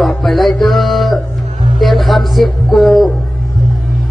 ไล่เตอเตียนคำสิบกู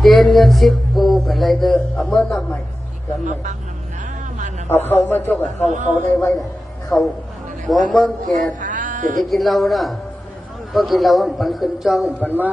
เตียนเงินสิบกูไปไล่เตอเอาเมื่อนับใหม่กันใหม่ปังนำหน้ามานำเอาเขามาจกอะเขาเขาได้ไว้น่ะเขาหมอเมืองแก่เดี๋ยวจะกินเหล้านะก็กินเหล้าปันขึ้นจ้องปันมา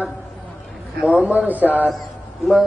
หมอเมืองศาสตร์เมือง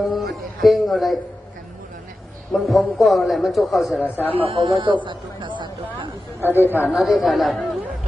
เก่งอะไรกันมูแล้วเนี่ยมันพงก็อะไรมันจกเข้าสารสามมาเขามาจกสาธุค่ะสาธุค่ะอธิษฐานอธิษฐานอะ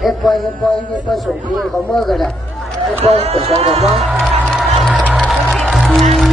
เฮ็ดไปเฮ็ดไปเฮ็ดไปส่งพี่เขาเมื่อกันแหละ Thank you.